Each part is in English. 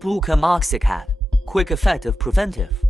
Bluechem Oxicat, quick effective preventive.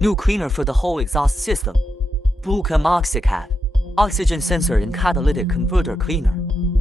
New cleaner for the whole exhaust system. Bluechem Oxicat, oxygen sensor and catalytic converter cleaner.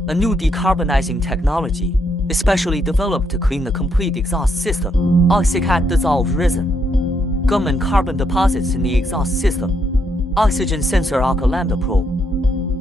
A new decarbonizing technology, especially developed to clean the complete exhaust system. Oxicat dissolves resin, gum and carbon deposits in the exhaust system. Oxygen sensor Alcalanda Pro,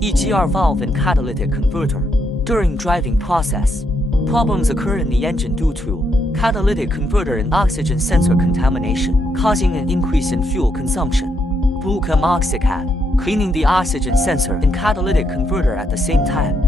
EGR valve and catalytic converter. During driving process, problems occur in the engine due to catalytic converter and oxygen sensor contamination, causing an increase in fuel consumption. Bluechem Oxicat, cleaning the oxygen sensor and catalytic converter at the same time.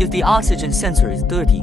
If the oxygen sensor is dirty,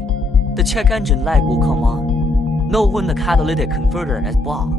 the check engine light will come on. Know when the catalytic converter is blocked.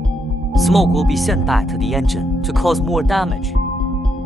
Smoke will be sent back to the engine to cause more damage.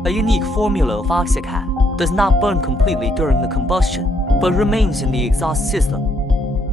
A unique formula of Oxicat does not burn completely during the combustion, but remains in the exhaust system.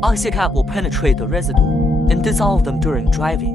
Oxicat will penetrate the residue and dissolve them during driving.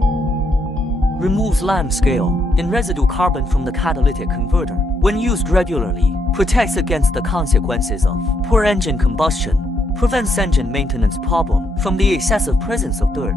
Removes lime scale and residue carbon from the catalytic converter. When used regularly, protects against the consequences of poor engine combustion, prevents engine maintenance problem from the excessive presence of dirt,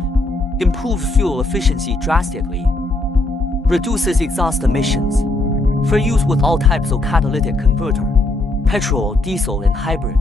improves fuel efficiency drastically, reduces exhaust emissions, for use with all types of catalytic converter, petrol, diesel, and hybrid.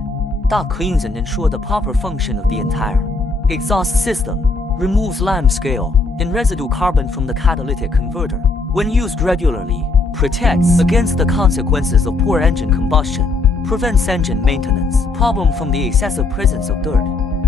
That cleans and ensure the proper function of the entire exhaust system, removes lime scale and residue carbon from the catalytic converter. When used regularly, protects against the consequences of poor engine combustion, prevents engine maintenance problem from the excessive presence of dirt,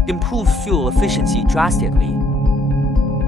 improves fuel efficiency drastically,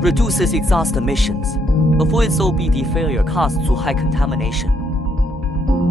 reduces exhaust emissions, avoids OBD failure caused through high contamination.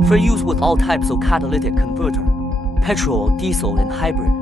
For use with all types of catalytic converter, petrol, diesel, and hybrid.